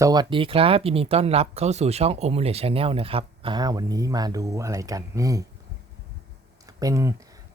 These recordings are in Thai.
สวัสดีครับยินดีต้อนรับเข้าสู่ช่อง o m u l e t Channel นะครับอ่าวันนี้มาดูอะไรกันนี่ เป็น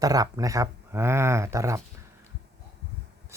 ตลับนะครับอ่าตลับ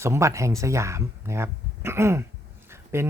สมบัติแห่งสยามนะครับ เป็น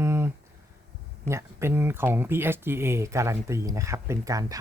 เนี่ยเป็นของ PSGA การันตีนะครับ เป็นการท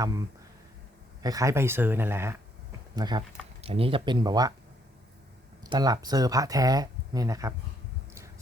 ำคล้ายๆใบเซอร์นั่นแหละฮะนะครับ อันนี้จะเป็นแบบว่า ตลับเซอร์พระแท้เนี่ยนะครับ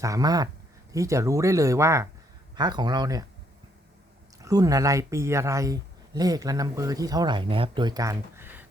สามารถที่จะรู้ได้เลยว่า พระของเราเนี่ย รุ่นอะไรปีอะไรเลขและนัมเบอร์ที่เท่าไหร่นะครับ โดยการ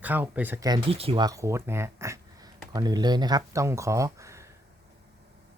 เข้าไปสแกนที่ QR code นะฮะก่อนอื่นเลยนะครับ ต้องขอ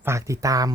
ฝากติดตาม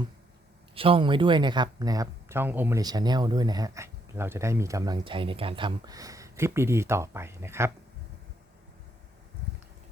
ช่องไว้ด้วยนะครับนะครับ ช่อง o m e l e Channel ด้วยนะฮะเราจะได้มีกำลังใจในการทำคลิปดีๆ ต่อไปนะครับ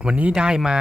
วันนี้ได้มา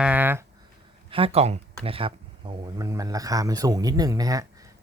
5 กล่องนะครับโอ้มันมันราคามันสูงนิดนึงนะฮะ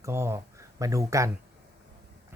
ก็มาดูกัน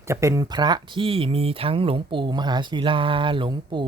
จะเป็นพระที่มีทั้งหลวงปู่มหาศิลา หลวงปู่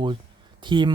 ทิม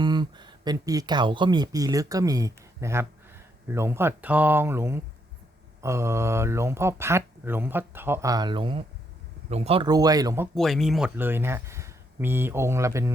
เป็นปีเก่าก็มีปีลึกก็มีนะครับ หลวงพ่อทอง หลวงเอ่อหลวงพ่อพัด หลวงพ่อทออ่าหลวงหลวงพ่อรวย หลวงพ่อกลวยมีหมดเลยนะฮะมีองค์ละเป็น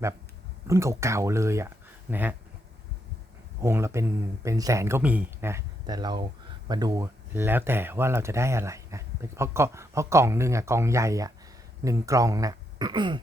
แบบรุ่นเก่าๆเลยอะนะฮะองค์ละเป็นเป็นแสนก็มีนะแต่เรามาดู แล้วแต่ว่าเราจะได้อะไรนะเพราะก็เพราะกล่องหนึ่งอะกล่องใหญ่อะหนึ่งกล่องน่ะ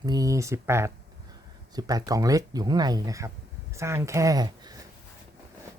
มีสิบแปดสิบแปดกล่องเล็กอยู่ข้างในนะครับ สร้างแค่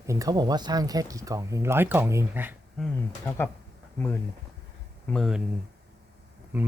เห็นเขาบอกว่าสร้างแค่กี่กล่องเองร้อยกล่องเองนะอืมเท่ากับหมื่นหมื่น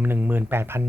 หนึ่งหมื่นแปดพัน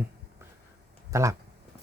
ตลับ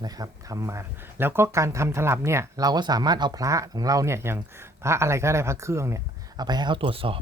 นะครับทำมา แล้วก็การทำตลับเนี่ย เราก็สามารถเอาพระของเราเนี่ยอย่างพระอะไรก็ได้พระเครื่องเนี่ย เอาไปให้เขาตรวจสอบ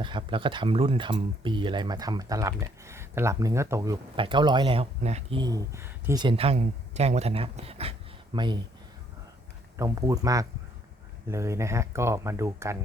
นะครับ แล้วก็ทำรุ่นทำปีอะไรมาทำตลับเนี่ย ตลับหนึ่งก็ตกอยู่แปดเก้าร้อยแล้วนะที่ที่เซ็นทรัลแจ้งวัฒนะอะไม่ต้องพูดมากเลยนะฮะ ก็มาดูกัน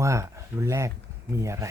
ว่ารุ่นแรกมีอะไร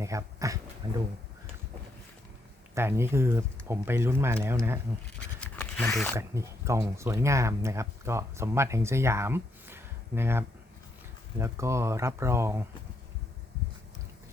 นะครับ อะ มาดู แต่อันนี้คือผมไปรุ่นมาแล้วนะฮะ มาดูกันนี่กล่องสวยงามนะครับ ก็สมบัติแห่งสยามนะครับ แล้วก็รับรอง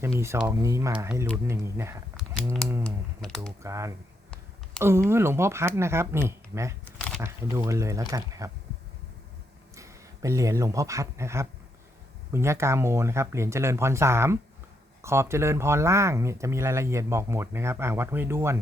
จะมีซองนี้มาให้ลุ้นอย่างนี้นะฮะอืมมาดูกัน เออ หลวงพ่อพัดนะครับ นี่เห็นไหมอะให้ดูกันเลยแล้วกันนะครับ เป็นเหรียญหลวงพ่อพัดนะครับบุญญากาโมนะครับ เหรียญเจริญพรสาม ขอบเจริญพรล่างเนี่ยจะมีรายละเอียดบอกหมดนะครับ อ่าวัดห้วยด้วน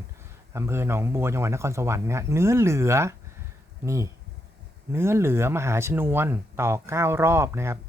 อำเภอหนองบัวจังหวัดนครสวรรค์นะฮะเนื้อเหลือ นี่ เนื้อเหลือมหาชนวนต่อ 9 รอบนะครับ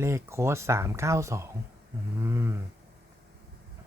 เลขโค้ด392อืม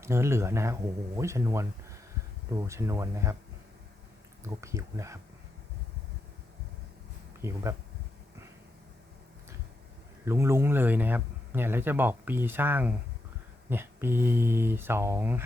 เนื้อเหลือนะฮะโอ้โหชนวน ดูชนวนนะครับ ดูผิวนะครับ ผิวแบบ ลุ้งๆเลยนะครับ เนี่ยแล้วจะบอกปีสร้าง เนี่ย ปี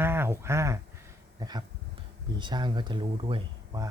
2565นะครับ ปีสร้างก็จะรู้ด้วยว่า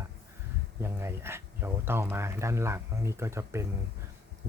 ยังไงอะเดี๋ยวต่อมาด้านหลังนี่ก็จะเป็น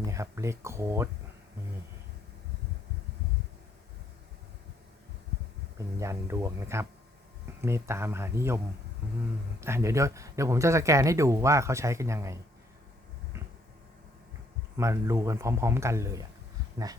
นี่ครับเลขโค้ดนี่ เป็นยันดวงนะครับเมตตามหานิยมอืมอะเดี๋ยวเดี๋ยวเดี๋ยวผมจะสแกนให้ดูว่าเขาใช้กันยังไง มาดูกันพร้อม ๆ กันเลยนะ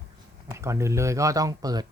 อะก่อนอื่นเลยก็ต้องเปิด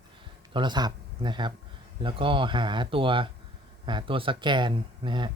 โทรศัพท์นะครับ แล้วก็หาตัวหาตัวสแกนนะฮะ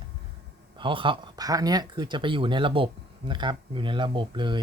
เพราะเขาพระเนี้ยคือจะไปอยู่ในระบบนะครับ อยู่ในระบบเลย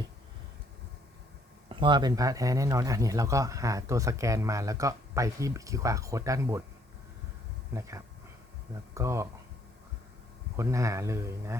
ว่าเป็นพระแท้แน่นอนอะเนี่ยเราก็หาตัวสแกนมาแล้วก็ไปที่ QR code ด้านบน นะครับ แล้วก็ค้นหาเลยนะ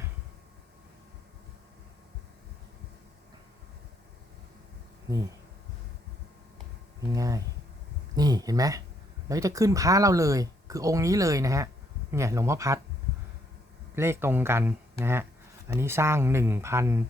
นี่ง่าย นี่เห็นไหมแล้วจะขึ้นพระเราเลย คือองค์นี้เลยนะฮะ เนี่ยหลวงพ่อพัด เลขตรงกันนะฮะ อันนี้สร้าง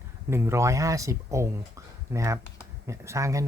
1,150 องค์นะครับ เนี่ยสร้างแค่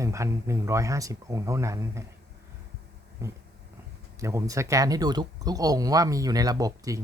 1,150 องค์เท่านั้นนะ เดี๋ยวผมสแกนให้ดูทุกทุกองค์ว่ามีอยู่ในระบบจริง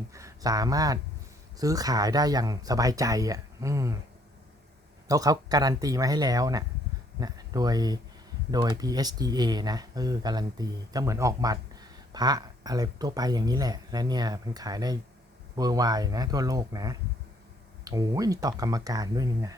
สามารถซื้อขายได้อย่างสบายใจอะ อืมแล้วเขาการันตีมาให้แล้วนะนะโดยโดย PSGA นะเออการันตีก็เหมือนออกบัตรพระอะไรทั่วไปอย่างนี้แหละ แล้วเนี่ยมันขายได้เวอร์ไวนะ ทั่วโลกนะโอ้ยมีตอบกรรมการด้วยนี่นะ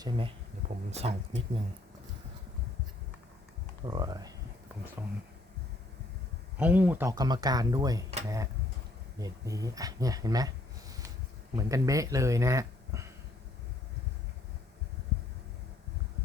ใช่ไหมเดี๋ยวผมส่องนิดนึง ผมส่องโอ้ต่อกรรมการด้วยนะฮะเหรียญนี้อะเนี่ยเห็นไหมเหมือนกันเบ๊ะเลยนะฮะ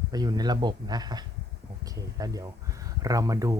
ไปอยู่ในระบบนะฮะโอเคแล้วเดี๋ยวเรามาดู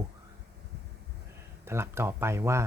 ตลับต่อไปว่า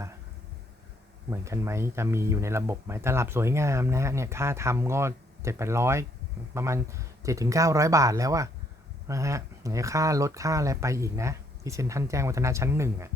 เหมือนกันไหมจะมีอยู่ในระบบไหมตลับสวยงามนะฮะเนี่ยค่าทำก็เจ็ดแปดร้อยประมาณเจ็ดถึงเก้าร้อยบาทแล้วอะ นะฮะไหนค่ารถค่าอะไรไปอีกนะ ที่เซ็นทรัลแจ้งวัฒนะชั้นหนึ่งอะ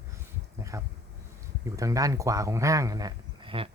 นะครับ อยู่ทางด้านขวาของห้างนะนะฮะ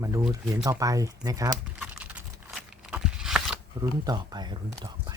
มาดูเหรียญต่อไปนะครับรุ่นต่อไปรุ่นต่อไป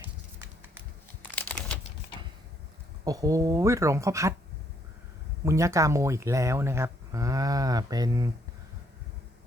โอ้โหหลวงพ่อพัด มุญญากาโมอีกแล้วนะครับอ่าเป็น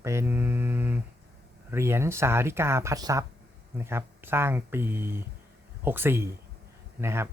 เป็น เหรียญสาริกาพัดซับ นะครับสร้างปี 64 นะครับ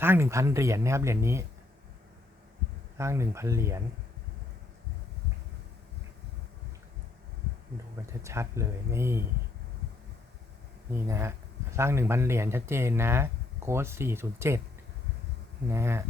สร้าง 1,000 เหรียญนะครับเหรียญนี้ สร้าง 1,000 เหรียญดูกันชัดๆเลยนี่ นี่นะฮะสร้าง 1,000 เหรียญชัดเจนนะโค้ด407 นะฮะ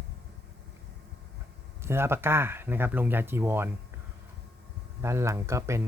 เนื้ออัปาก้านะครับ ลงยาจีวร ด้านหลังก็เป็น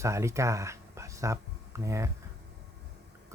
สาลิกาพัดซับ นะฮะ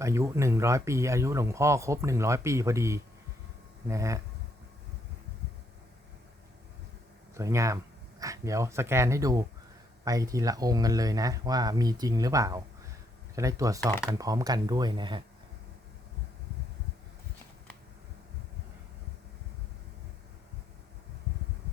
อายุ 100 ปี อายุหลวงพ่อครบ 100 ปีพอดีนะฮะสวยงาม เดี๋ยวสแกนให้ดูไปทีละองค์กันเลยนะ ว่ามีจริงหรือเปล่า จะได้ตรวจสอบกันพร้อมกันด้วยนะฮะ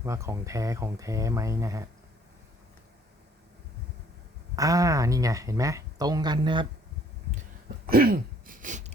ว่าของแท้ของแท้ไหมนะฮะ อ่า นี่ไง เห็นไหม ตรงกันนะครับ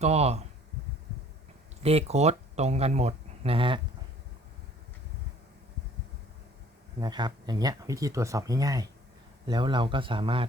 ก็เลขโค้ดตรงกันหมดนะฮะ นะครับ อย่างเงี้ยวิธีตรวจสอบง่ายๆ แล้วเราก็สามารถ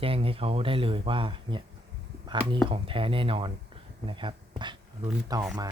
แจ้งให้เขาได้เลยว่า เนี่ยพาร์ทนี้ของแท้แน่นอนนะครับรุ่นต่อมา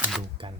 มาดูกัน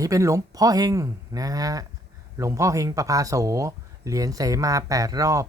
นี้เป็นหลวงพ่อเฮงนะฮะ หลวงพ่อเฮงประภาโส เหรียญเสมาแปดรอบ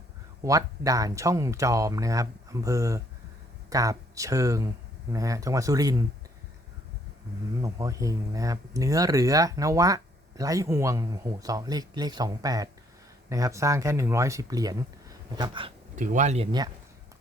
วัดด่านช่องจอมนะครับอำเภอกาบเชิงนะฮะ จังหวัดสุรินทร์หลวงพ่อเฮงนะครับ เนื้อเหลือนวะไร้ห่วงโอ้โหสองเลขเลขสองแปดนะครับ สร้างแค่หนึ่งร้อยสิบเหรียญนะครับ ถือว่าเหรียญเนี้ย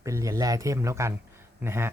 เป็นเหรียญแร่เทมแล้วกันนะฮะ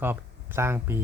ก็ สร้างปี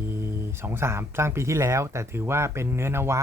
23 สร้างปีที่แล้ว แต่ถือว่าเป็นเนื้อนวะ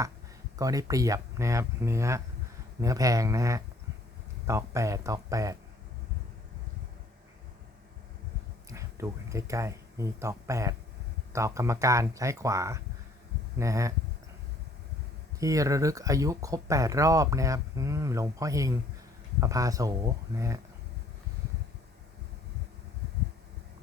ก็ได้เปรียบนะครับ เนื้อเนื้อแพงนะฮะตอก 8 ตอก 8 ดูกันใกล้ๆ มีตอก 8 ตอกกรรมการใช้ขวานะฮะที่ระลึกอายุครบ 8 รอบนะครับหลวงพ่อเฮงประพาโสนะฮะ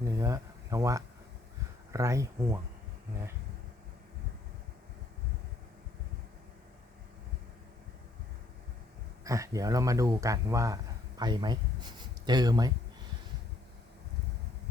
เนื้อนวะ ไร้ห่วงนะอะ เดี๋ยวเรามาดูกันว่าไปไหม เจอไหม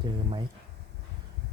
เจอไหม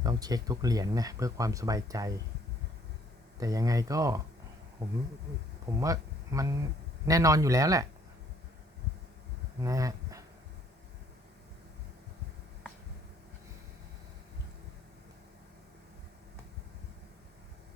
ต้องเช็คทุกเหรียญนะเพื่อความสบายใจ แต่ยังไงก็ ผม ผมว่ามันแน่นอนอยู่แล้วแหละ นะฮะ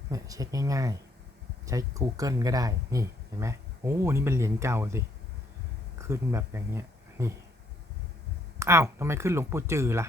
เนี่ยเช็คง่ายๆ ใช้ Google ก็ได้ นี่เห็นไหมโอ้นี่เป็นเหรียญเก่าสิ ขึ้นแบบอย่างเงี้ย นี่ อ้าวทำไมขึ้นหลวงปู่จือล่ะ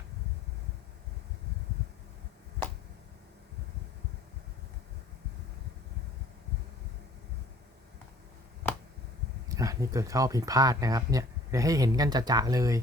อะ นี่เกิดเข้าผิดพลาดนะครับ เนี่ย เดี๋ยวให้เห็นกันจะๆเลย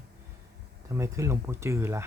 ทำไมขึ้นหลวงปู่จือล่ะ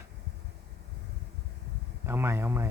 เอาใหม่ เอาใหม่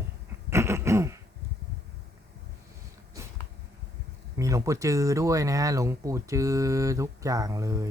มีหลวงปู่จือด้วยนะฮะหลวงปู่จือทุกอย่างเลย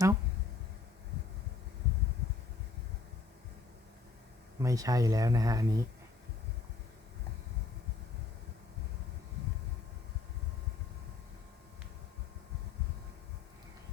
เอ้า ไม่ใช่แล้วนะฮะอันนี้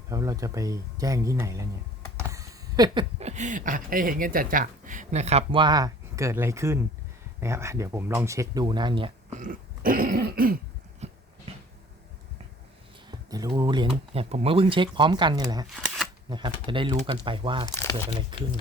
แล้วเราจะไปแจ้งที่ไหนแล้วเนี่ยให้เห็นกันจะๆนะครับว่าเกิดอะไรขึ้น นะครับเดี๋ยวผมลองเช็คดูนะเนี่ยเดี๋ยวรู้เหรียญเนี่ยผมเมื่อเพิ่งเช็คพร้อมกันเนี่ยแหละนะครับ จะได้รู้กันไปว่าเกิดอะไรขึ้น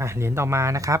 อะเหรียญต่อมานะครับ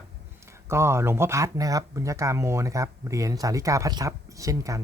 ก็หลวงพ่อพัดนะครับ บุญญาการโมนะครับเหรียญสาริกาพัดทรัพย์เช่นกัน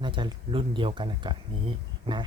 น่าจะรุ่นเดียวกันกับนี้นะ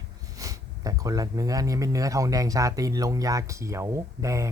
แต่คนละเนื้อนี้เป็นเนื้อทองแดงชาตินลงยาเขียวแดง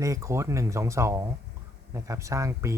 เลขโค้ด122 นะครับ สร้างปี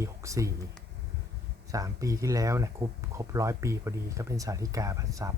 64 3 ปีที่แล้วนะครบครบร้อยปีพอดีก็เป็นสาริกาพันซับ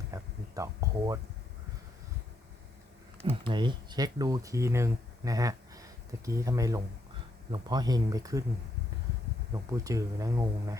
นะครับมีต่อโค้ดไหนเช็คดูทีหนึ่งนะฮะตะกี้ทำไมหลงหลวงพ่อเฮงไปขึ้น หลวงปู่จือนะงงนะ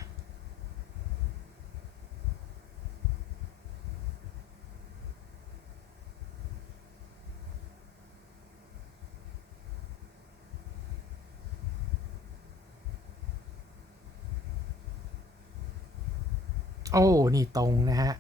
โอ้ นี่ตรงนะฮะ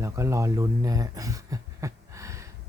เราก็รอลุ้นนะฮะ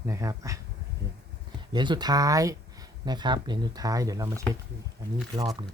นะครับเหรียญสุดท้ายนะครับ เหรียญสุดท้ายเดี๋ยวเรามาเช็คอันนี้อีกรอบหนึ่ง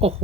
โอ้โห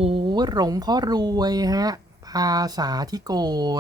หลวงพ่อรวยฮะ ภาษาทิโก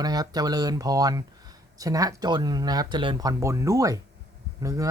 นะครับเจริญพร ชนะจนนะครับเจริญพรบนด้วย เนื้อ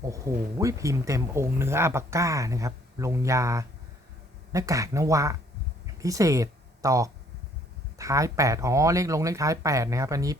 โอ้โห พิมพ์เต็มองค์เนื้ออาบาก้านะครับ ลงยา หน้ากากนวะ พิเศษตอกท้าย 8 อ๋อ เลขลงเลขท้าย 8 นะครับ อันนี้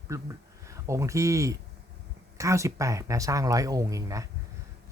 องค์ที่ 98 นะ สร้างร้อยองค์เองนะ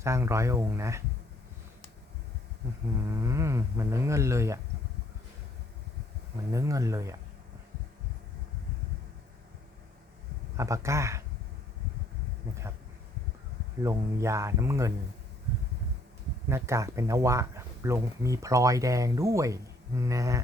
สร้างร้อยองค์นะเหมือนเนื้อเงินเลยอะ่ะเหมือนเนื้อเงินเลยอะ่ะอาปาก้านะครับ ลงยาน้ำเงิน หน้ากากเป็นนวะ ลงมีพลอยแดงด้วยนะฮะ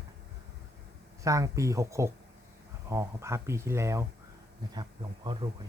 สร้างปี 66อ๋อพระปีที่แล้วนะครับหลวงพ่อรวย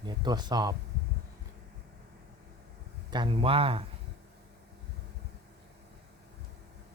เดี๋ยวตรวจสอบ กันว่า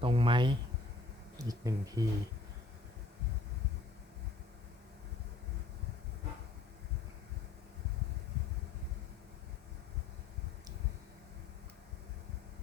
ตรงไหมอีกหนึ่งที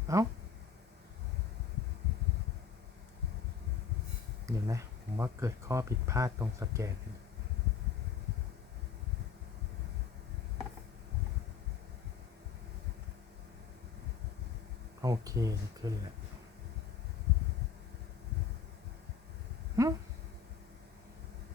เอ้า เดี๋ยวนะ ผมว่าเกิดข้อผิ สแกนโอเคขึ้นแล้ว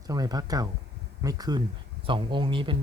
ทำไมพระเก่าไม่ขึ้น สององค์นี้เป็น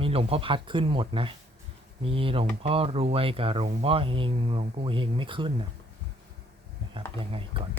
มีหลวงพ่อพัดขึ้นหมดนะ มีหลวงพ่อรวยกับหลวงพ่อเฮงหลวงปู่เฮงไม่ขึ้นนะนะครับ ยังไงก่อน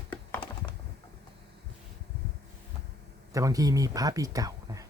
แต่บางทีมีพระปีเก่านะ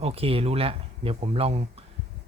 โอเครู้แล้ว เดี๋ยวผมลอง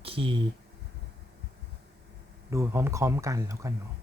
คีย์ดูพร้อมๆกันแล้วกันเนาะ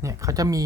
เนี่ยเขาจะมี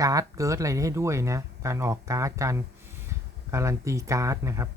การ์ดเกิร์ดอะไรให้ด้วยนะ การออกการ์ดการการันตีการ์ดนะครับ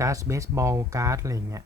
การ์ดเบสบอลการ์ดอะไรเงี้ย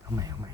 เอาม่เอาใหม่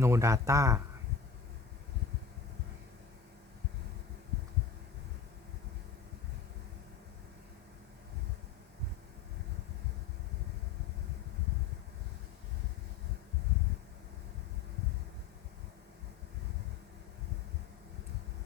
no data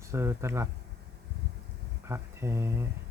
เซอร์ตลับพระแท้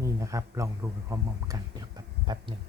นี่นะครับ ลองดูไปพร้อมๆกันเดี๋ยวแป๊บแป๊บหนึ่ง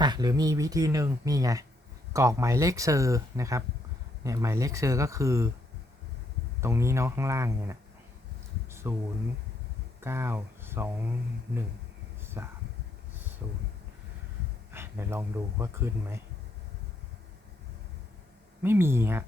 อะหรือมีวิธีหนึ่งนี่ไงกรอกหมายเลขเซอร์นะครับเนี่ยหมายเลขเซอร์ก็คือ ตรงนี้เนาะข้างล่างเนี่ยนะศูนย์เก้าสองหนึ่งสามศูนย์เดี๋ยวลองดูว่าขึ้นไหม ไม่มีฮะ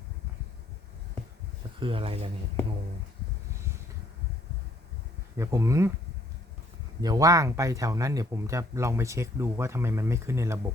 จะคืออะไรล่ะเนี่ยงงเดี๋ยวผม เดี๋ยวว่างไปแถวนั้นเดี๋ยวผมจะลองไปเช็คดูว่าทำไมมันไม่ขึ้นในระบบ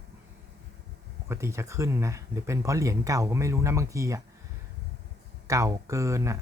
ปกติจะขึ้นนะ หรือเป็นเพราะเหรียญเก่าก็ไม่รู้นะบางทีอะ่ะ เก่าเกินอะ่ะ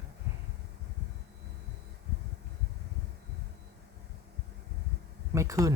ไม่ขึ้น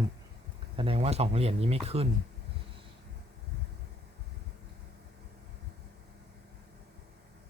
แสดงว่าสองเหรียญนี้ไม่ขึ้น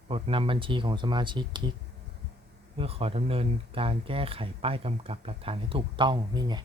กดนำบัญชีของสมาชิกคลิก พื่อขอดำเนินการแก้ไขป้ายกำกับหลักฐานให้ถูกต้องนี่ไง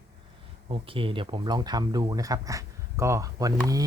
โอเค เดี๋ยวผมลองทำดูนะครับอะก็วันนี้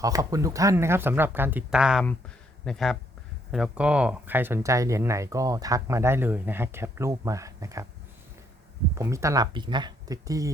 ขอขอบคุณทุกท่านนะครับสำหรับการติดตามนะครับ แล้วก็ใครสนใจเหรียญไหนก็ทักมาได้เลยนะฮะแคปรูปมานะครับ ผมมีตลับอีกนะที่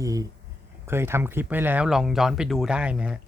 เคยทำคลิปไว้แล้วลองย้อนไปดูได้นะฮะ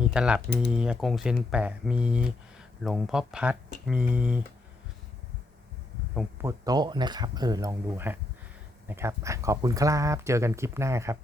มีตลับมีอากงเซนแปะมีหลวงพ่อพัดมี หลวงปู่โต๊ะนะครับ เออ ลองดูฮะนะครับขอบคุณครับ เจอกันคลิปหน้าครับ